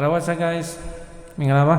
Hello what's up guys မင်္ဂလာပါ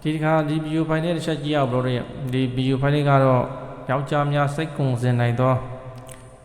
ဒီတစ်ခါဒီ video file လေးတစ်ချက်ကြည့်အောင်ဘလို့ရဲ့ဒီ video file လေးကတော့ယောက်ျားများစိတ်ကုံစင်နိုင်သော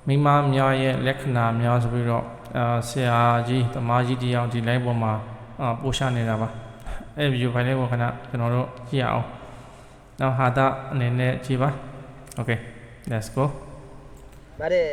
မိန်းမများရဲ့လက္ခဏာများဆိုပြီးတော့အာဆရာကြီးတမားကြီးတယောက်ဒီ live ပေါ်မှာအာပို့ချနေတာပါအဲ့ video file လေးကိုခဏကျွန်တော်တို့ကြည့်ရအောင်နောက်ဟာတာအနေနဲ့ကြည့်ပါ okay let's go ဗါတဲ့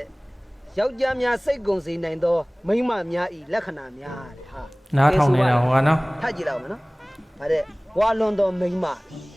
ယောက်ျားများစိတ်ကုံစေနိုင်သောမိန်းမများဤလက္ခဏာများတဲ့ဟာနားထောင်နေတာဟိုကနော်ထကြည့်လောက်မယ်နော်ဗါတဲ့ဝါလွန်သောမိန်းမ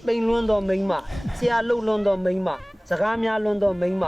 ပိန်လွန်သောမိန်းမဆရာလှုပ်လွန်သောမိန်းမစကားများလွန်သောမိန်းမ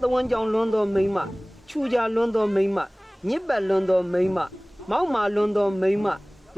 သဝန်းကြောင်လွန်သောမိန်းမချူကြလွန်သောမိန်းမညစ်ပတ်လွန်သောမိန်းမမောက်မာလွန်သောမိန်းမ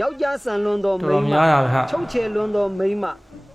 ယောက်ျားဆန်လွန်သောတော်မိတော်န်းမများတာပဲဟာချုပ်ချယ်လွန်သောမိန်းမ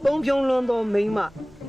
သုံးဖြုံလွန်သောမိန်းမ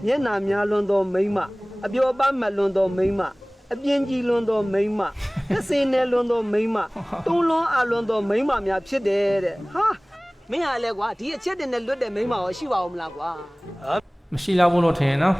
မျက်နာများလွန်သောမိန်းမအပျော်ပန်းမတ်လွန်သောမိန်းမ အပြင်းကြီးလွန်သောမိန်းမသက်စေနယ်လွန်သောမိန်းမတုံးလွန်အလွန်သောမိန်းမများဖြစ်တယ်တဲ့ဟာမင်းဟာလဲကွာဒီအချက်တင်နဲ့လွတ်တဲ့မိန်းမရောရှိပါဦးမလားကွာ မရှိတော့ဘူးလို့ထင်ရင်နော်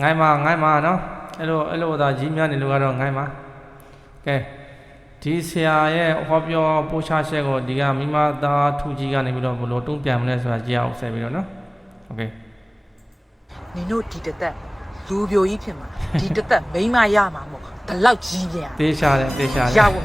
ငိုင်းပါငိုင်းပါနော်အဲ့လိုအဲ့လိုသာကြီးများနေလို့ကတော့ငိုင်းပါကဲဒီဆရာရဲ့ဟောပြောပို့ချချက်ကိုဒီကမိမသားထူကြီးကနေပြီးတော့ဘလို့တုံးပြန်မလဲဆိုတာကြည့်အောင်ဆက်ပြီးတော့နော်โอเค နင်တို့ဒီတသက် လူပြိုကြီးဖြစ်မှာဒီတသက်မိန်းမရမှာမို့ဒီလောက်ကြီးပြန်တေးရှာတယ်တေးရှာတယ်ရဖို့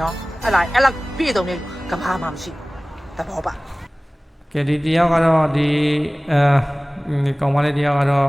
နော်အဲ့လားအဲ့လောက်ပြည့်စုံတဲ့ကဘာမှမရှိဘူးသဘောပါကဲဒီတယောက်ကတော့ဒီအဲဒီကောင်မလေးတယောက်ကတော့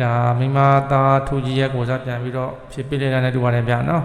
ဒါမိမသားထူကြီးရဲ့ကိုစားပြန်ပြီးတော့ဖြစ်ပြလိုက်တာနဲ့တူပါတယ်ဗျာနော်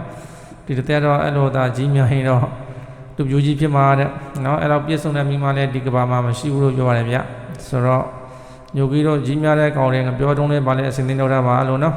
ဒီတစ်သက်တော့အဲ့လိုသာကြီးများရင်တော့သူပြိုကြီးဖြစ်မှာတဲ့နော်အဲ့တော့ပြည့်စုံတဲ့မိမလည်းဒီကဘာမှာမရှိဘူးလို့ပြောရတယ်ဗျဆိုတော့ ညိုကြီးတော့ကြီးများတဲ့ကောင်တွေငါပြောတုံးလေးပါလေအစင်းသိန်းတော့တာပါလို့နော်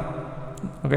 โอเค